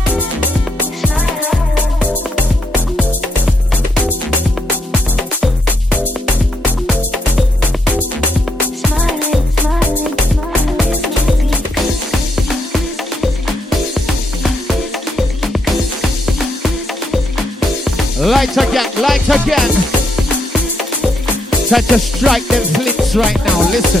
Time to strike them flips right now. Listen.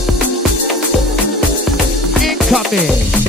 Incoming.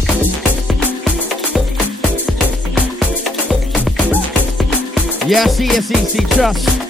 Yes, yes, yes, trust.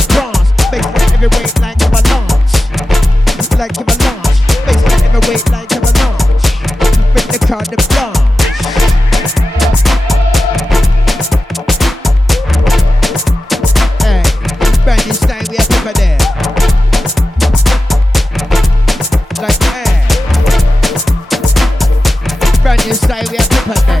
brand new style, we have to put them.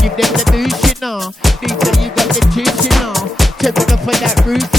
Give them the new you know. Need you got the juice, you know. Tipping up for that roof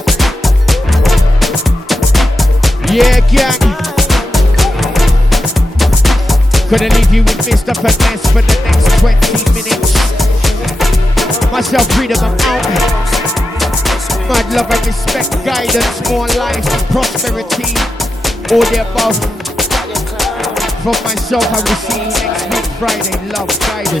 myself, I will see next Friday. Love, Friday.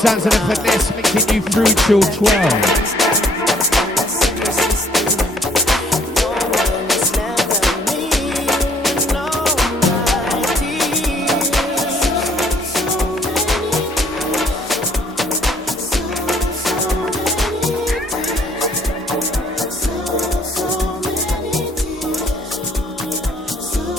Sounds of the finesse, making you through till 12.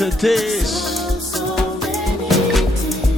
Into this.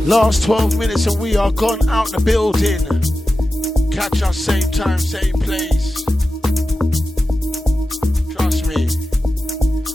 Last 12 minutes and we are gone out the building. Catch us same time, same place. Trust me.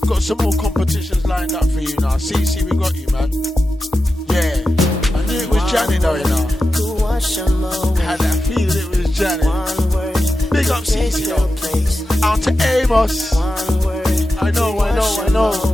Got some more competitions lined up for you now. CC, we got you, man. Yeah. I knew it was Janet though, you know. Had that feeling it was Janet. Big up CC though. Out to Amos. I know, I know, I know.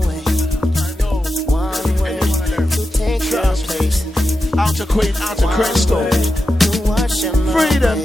Out to Queen, out to Crystal. Freedom.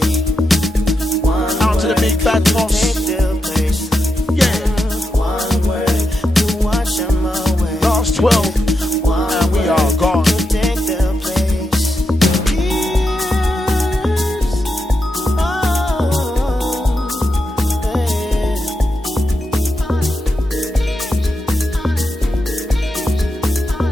Out to the big bad boss.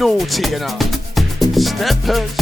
Naughty you know. Steppers.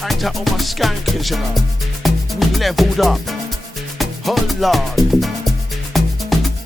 Ain't that all my skankers, you know. We leveled up. Oh Lord.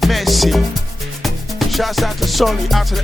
Messi. Shouts out to Solly, out to the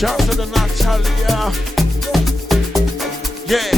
the Natalia. Yeah.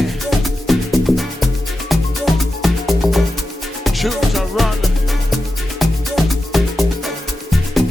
Tunes are run.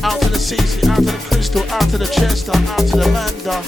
Out to the CC, out to the Crystal, out to the Chester, out to the Manda,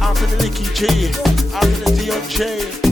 out to the Nicky G, out to the Dion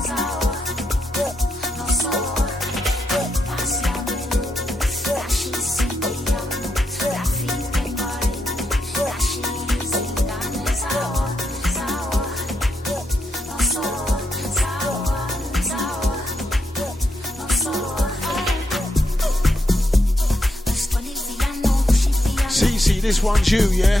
this one's you, yeah?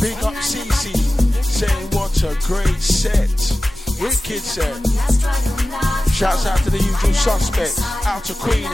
Big up Cece, saying what a great set. Wicked set. Shouts out to the usual suspects, out to Queenie.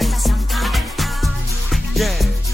Yeah.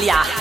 Make